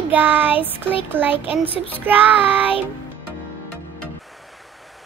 Hi guys, click like and subscribe.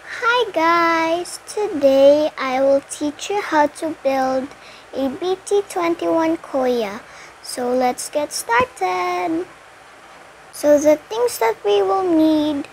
Hi guys, today I will teach you how to build a BT21 Koya. So let's get started. So the things that we will need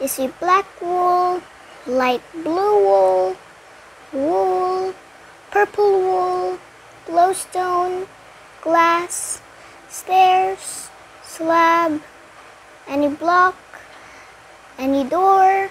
is a black wool, light blue wool, wool, purple wool, glowstone, glass, stairs, slab, any block, any door,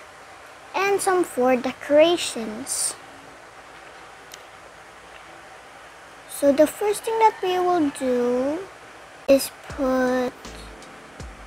and some floor decorations. So the first thing that we will do is put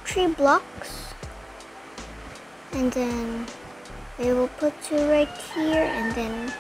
three blocks and then we will put two right here and then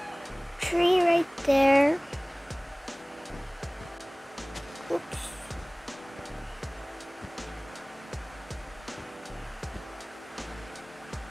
three right there.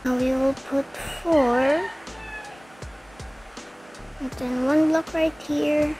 Now we will put four. And then one block right here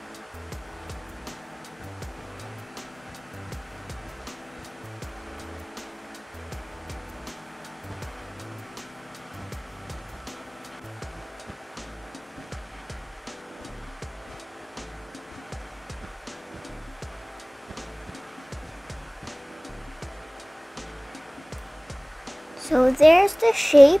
So there's the shape.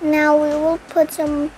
Now we will put some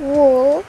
wool.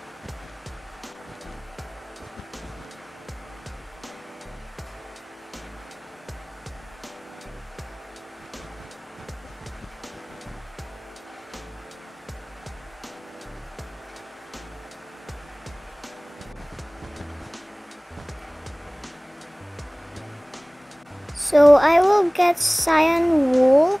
So I will get cyan wool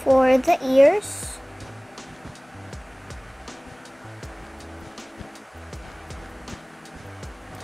for the ears.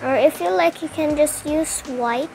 Or if you like, you can just use white.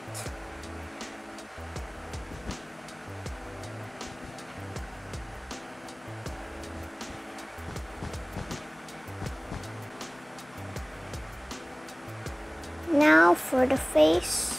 Now for the face.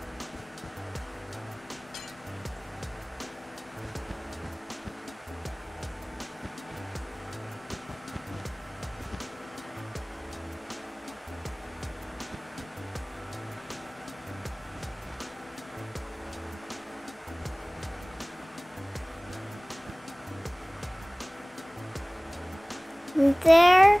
There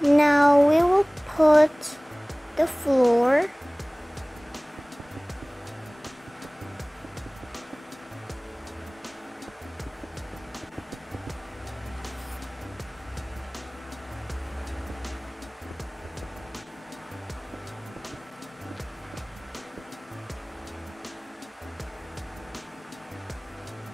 now we will put the floor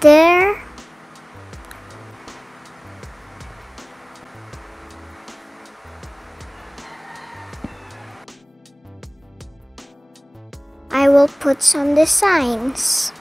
There I will put some designs.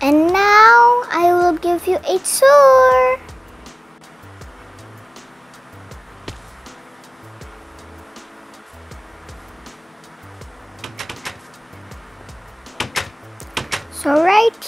And now I will give you a tour.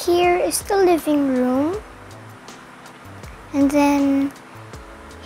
Here is the living room. And then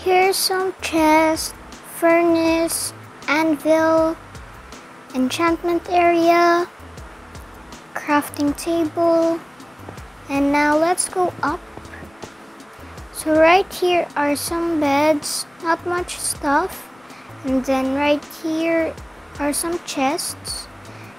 here's some chest, furnace, anvil, enchantment area, crafting table, and now let's go up. So right here are some beds, not much stuff. And then right here are some chests.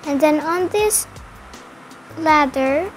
And then on this ladder,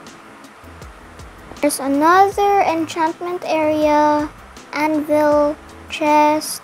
there's another enchantment area, anvil, chest,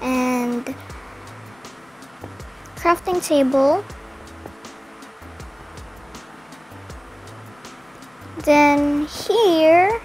and crafting table. Then here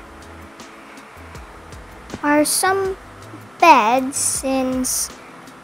are some beds since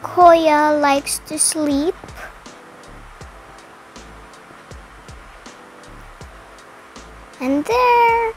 Koya likes to sleep. And there.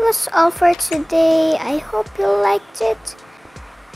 Was all for today. I hope you liked it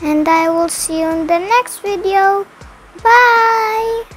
and I will see you in the next video. Bye!